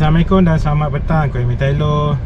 Assalamualaikum dan selamat petang. Kuih Mitailo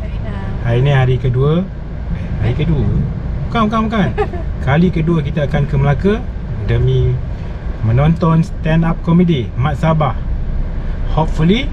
Hari ni hari kedua. Hari kedua? Bukan, bukan, bukan. Kali kedua kita akan ke Melaka Demi menonton stand up comedy Mat Sabah. Hopefully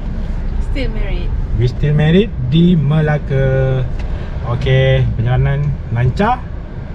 Still married. we still married di Melaka. Okay, perjalanan lancar.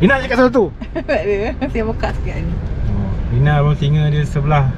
Lina cakap satu Tak ada. Saya buka sikit ni. oh, Lina baru tinggal di sebelah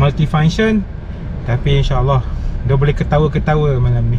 Multifunction. Tapi insyaAllah Dia boleh ketawa-ketawa malam ni.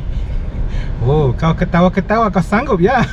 Oh, kau ketawa-ketawa kau sanggup ya?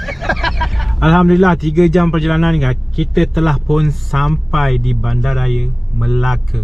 Alhamdulillah 3 jam perjalanan kan Kita telah pun sampai di Bandaraya Melaka.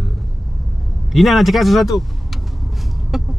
Lina nak cakap sesuatu.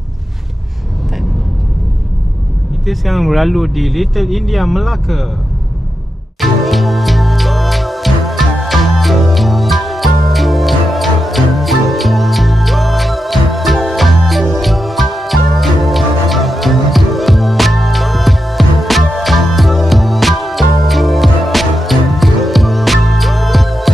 Kita sekarang berlalu di Little India Melaka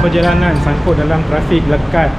perjalanan sangkut dalam trafik lekat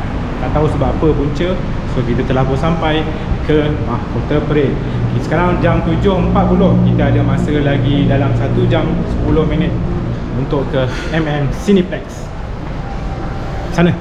Tak tahu sebab apa punca So kita telah pun sampai ke Mahkota Okay, Sekarang jam 7.40 Kita ada masa lagi dalam 1 jam 10 minit Untuk ke MM Cineplex Sana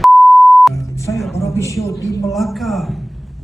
Saya Merapi Show di Melaka.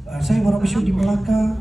Uh, Saya Merapi Show di Melaka.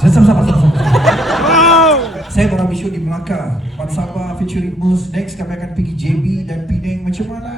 Saya sama sama sama. Saya Merapi Show di Melaka. Mat Sabah featuring Mus. Next kami akan pergi JB dan Penang macam mana?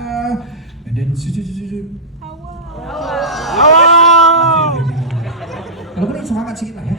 And then su su su su. su. Awal. Kalau boleh semangat sikit lah ya.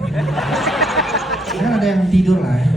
Jangan ada yang tidur lah ya.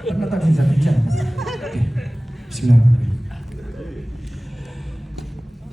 Pernah tak bisa jam. Okay. Bismillahirrahmanirrahim.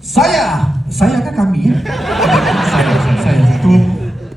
Saya, saya kan kami ya. saya, saya, saya, saya.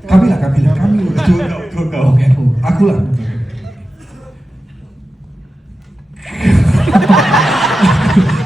Kami lah, kami lah, kami. Betul, kau, kau. Okey, aku, aku lah.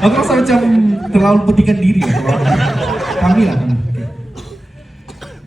aku rasa macam terlalu pentingkan diri. Kami lah,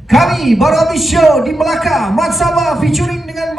kami. Baru habis show di Melaka, Mat Sabah featuring dengan.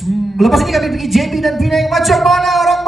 Hmm, Lepas ini kami pergi JB dan Penang. Macam mana orang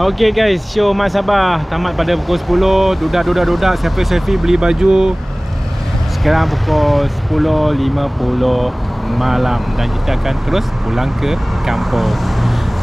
Okay guys, show Mat Sabah tamat pada pukul 10 Dudak-dudak-dudak, selfie-selfie beli baju. Sekarang pukul 10.50 malam. Dan kita akan terus pulang ke kampung.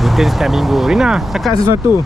Rutin setiap minggu. Rina, cakap sesuatu.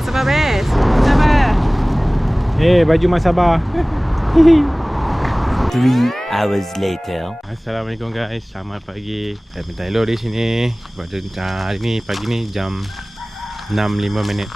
Asal best. Sama. Eh, baju Mat Sabah Three hours later. Assalamualaikum guys, selamat pagi. Saya minta hello di sini. Pada hari ni, pagi ni jam 6.05 minit.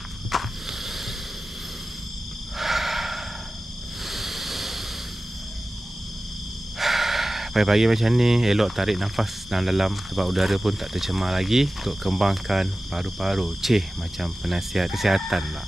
Pagi-pagi macam ni elok tarik nafas dalam dalam sebab udara pun tak tercemar lagi untuk kembangkan paru-paru. Cih macam penasihat kesihatan lah.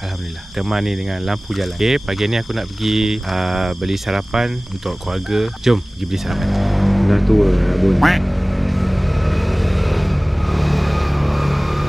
Alhamdulillah. Temani dengan lampu jalan. Okay pagi ni aku nak pergi uh, Beli sarapan Untuk keluarga. Jom pergi beli sarapan Dah tua Abun.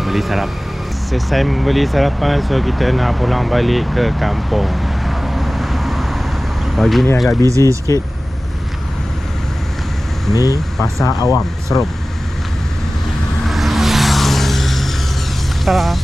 Beli sarapan. Selesai membeli sarapan So kita nak pulang balik ke kampung. Pagi ni agak busy sikit. Ni pasar awam Serum Ta-da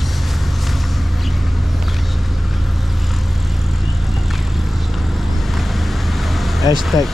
Hashtag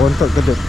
Bontot Kedut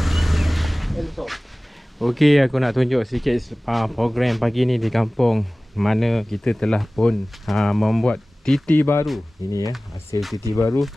Okey aku nak tunjuk sikit uh, program pagi ni di kampung Mana kita telah pun uh, membuat titi baru. Ini ya hasil titi baru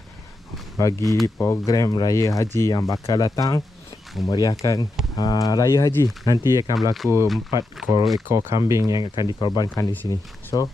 Bagi program Raya Haji yang bakal datang Memeriahkan uh, Raya Haji. Nanti akan berlaku 4 kor- ekor kambing yang akan dikorbankan di sini. So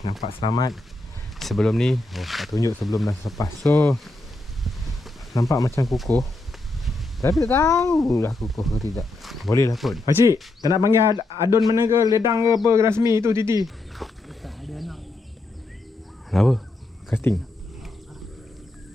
Nampak selamat Sebelum ni. Oh, Tak tunjuk sebelum dan selepas. So Nampak macam kukuh Tapi tak tahulah kukuh ke tidak Boleh lah kot Pakcik Tak nak panggil ad- adun mana ke Ledang ke apa Rasmi tu Titi Tak ada anak Kenapa? Casting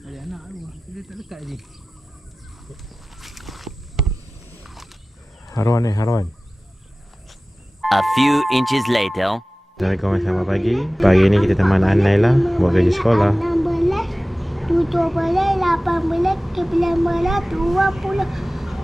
Ada anak tu Dia tak lekat lagi Haruan ni, haruan. A few inches later. Assalamualaikum selamat pagi. Pagi ni kita teman Anai lah buat kerja sekolah. 16, 17, 18, 19, 20,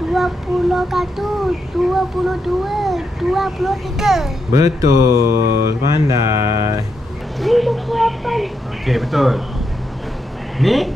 21, 22, 23, Betul. Pandai. 28, Okey, betul. Ni?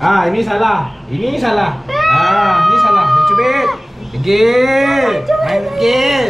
Ah, ini salah. Ini salah. Ah, ini salah. Cubit. Again. Main saya.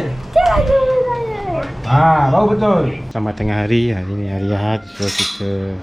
Ah, baru betul. Selamat tengah hari. Hari ni hari Ahad. So kita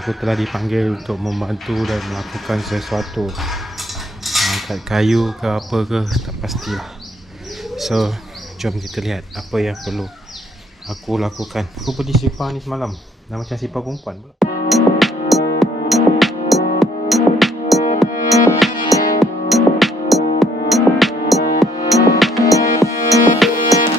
aku telah dipanggil untuk membantu dan melakukan sesuatu. Angkat kayu ke apa ke tak pastilah. So, jom kita lihat apa yang perlu aku lakukan. Aku pergi sipar ni semalam. Dah macam sipar perempuan pula.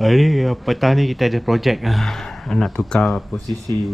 Hari uh, petang ni kita ada projek uh, nak tukar posisi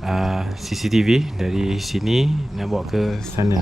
uh, CCTV dari sini nak bawa ke sana.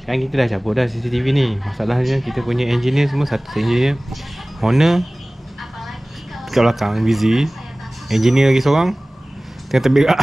Sekarang kita dah cabut dah CCTV ni. Masalahnya kita punya engineer semua satu engineer Honor kat belakang busy. Engineer lagi seorang tengah terberak.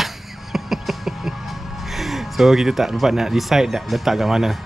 so kita tak dapat nak decide nak letak kat mana.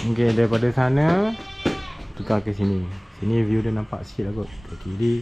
Okay daripada sana tukar ke sini. Sini view dia nampak sikit lah kot. Ke kiri,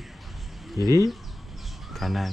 kiri, kanan.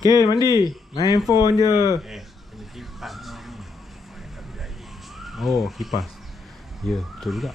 Okay, mandi. Main phone je. Oh, kipas. Ya, betul juga.